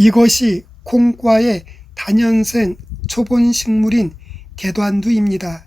이것이 콩과의 단연생 초본 식물인 개도안두입니다.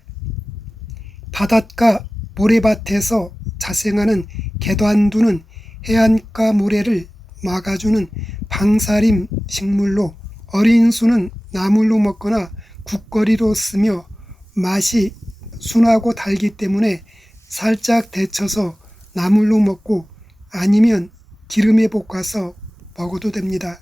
바닷가 모래밭에서 자생하는 개도안두는 해안가 모래를 막아주는 방사림 식물로 어린 수는 나물로 먹거나 국거리로 쓰며 맛이 순하고 달기 때문에 살짝 데쳐서 나물로 먹고 아니면 기름에 볶아서 먹어도 됩니다.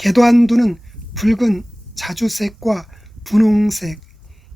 개도안두는 붉은 자주색과 분홍색,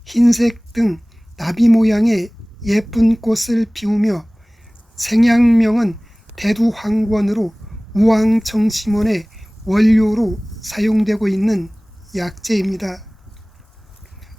흰색 등 나비 모양의 예쁜 꽃을 피우며 생양명은 대두황건으로 우황청심원의 원료로 사용되고 있는 약재입니다.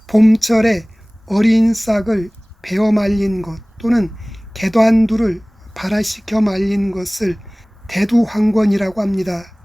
봄철에 어린 싹을 베어 말린 것 또는 개도안두를 발화시켜 말린 것을 대두황건이라고 합니다.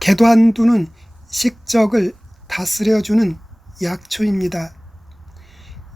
개도안두는 식적을 다스려주는 약초입니다.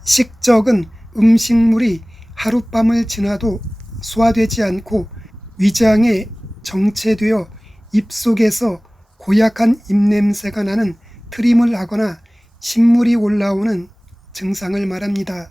식적은 음식물이 하룻밤을 지나도 소화되지 않고 위장에 정체되어 입속에서 고약한 입냄새가 나는 트림을 하거나 신물이 올라오는 증상을 말합니다.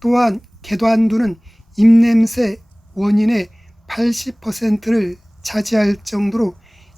또한 개도안두는 입냄새 원인의 80%를 차지할 정도로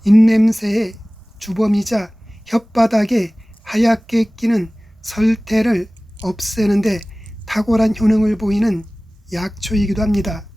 입냄새의 주범이자 혓바닥에 하얗게 끼는 설태를 없애는데 탁월한 효능을 보이는 약초이기도 합니다.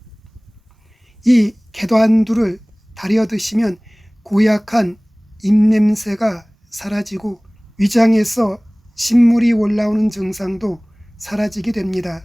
이 개도안두를 달여 드시면 고약한 입냄새가 사라지고 위장에서 신물이 올라오는 증상도 사라지게 됩니다.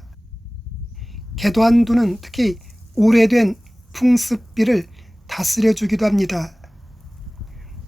개도안두는 특히 오래된 풍습비를 다스려 주기도 합니다.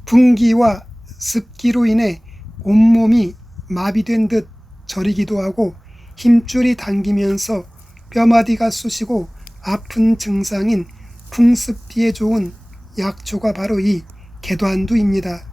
분기와 습기로 인해 온몸이 마비된 듯 저리기도 하고 힘줄이 당기면서 뼈마디가 쑤시고 아픈 증상인 풍습비에 좋은 약초가 바로 이 개도안두입니다.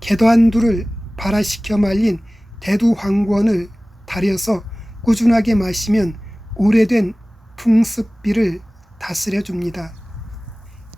개도안두를 발화시켜 말린 대두황건을 달여서 꾸준하게 마시면 오래된 풍습비를 다스려 줍니다.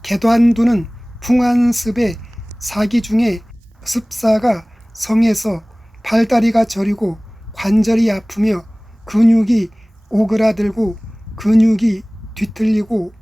개도안두는 풍한습의 사기 중에 습사가 성에서 팔다리가 저리고 관절이 아프며 근육이 오그라들고 근육이 뒤틀리고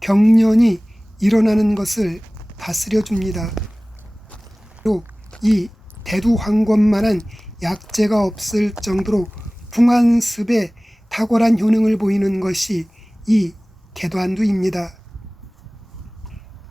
경련이 일어나는 것을 다스려 줍니다. 또 이 대두황건만한 약재가 없을 정도로 풍한습에 탁월한 효능을 보이는 것이 이 개도안두입니다.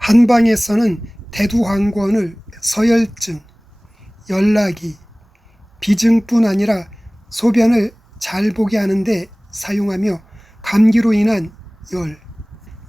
한방에서는 대두황건을 서열증, 열나기, 비증뿐 아니라 소변을 잘 보게 하는데 사용하며 감기로 인한 열,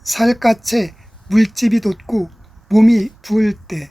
살갗에 물집이 돋고 몸이 부을 때,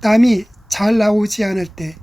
땀이 잘 나오지 않을 때,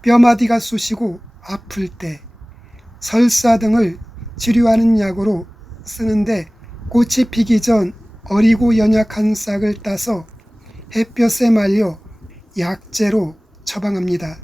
뼈마디가 쑤시고 아플 때, 설사 등을 치료하는 약으로 쓰는데 꽃이 피기 전 어리고 연약한 싹을 따서 햇볕에 말려 약재로 처방합니다.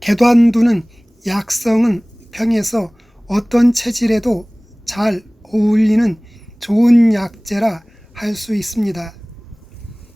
개도안두는 약성은 평에서 어떤 체질에도 잘 어울리는 좋은 약재라 할 수 있습니다.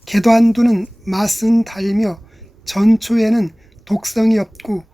개도안두는 맛은 달며 전초에는 독성이 없고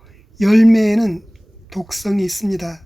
열매에는 독성이 있습니다.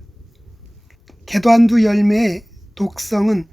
개도안두 열매의 독성은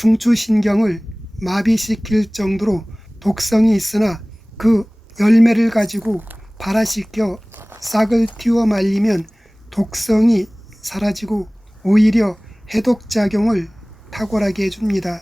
중추신경을 마비시킬 정도로 독성이 있으나 그 열매를 가지고 발화시켜 싹을 틔워 말리면 독성이 사라지고 오히려 해독작용을 탁월하게 해줍니다.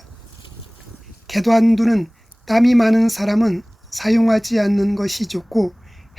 개도안두는 땀이 많은 사람은 사용하지 않는 것이 좋고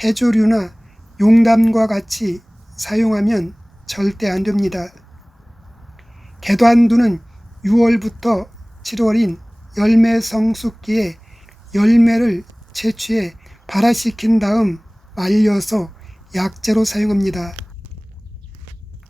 해조류나 용담과 같이 사용하면 절대 안 됩니다. 개도안두는 6월부터 7월인 열매 성숙기에 열매를 채취해 발화시킨 다음 말려서 약재로 사용합니다.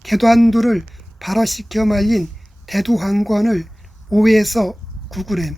개도안두를 발화시켜 말린 대두황건을 5에서 9g,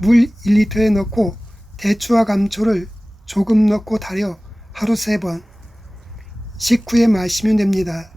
물 1리터에 넣고 대추와 감초를 조금 넣고 달여 하루 3번, 식후에 마시면 됩니다.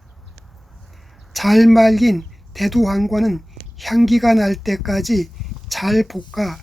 잘 말린 대두황건은 향기가 날 때까지 잘 볶아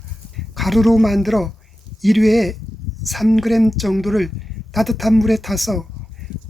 가루로 만들어 1회에 3g 정도를 따뜻한 물에 타서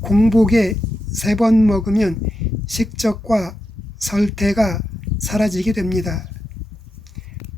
공복에 3번 먹으면 식적과 설태가 사라지게 됩니다.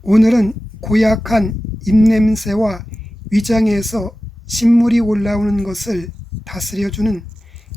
오늘은 고약한 입냄새와 위장에서 신물이 올라오는 것을 다스려주는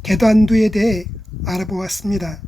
개단두에 대해 알아보았습니다.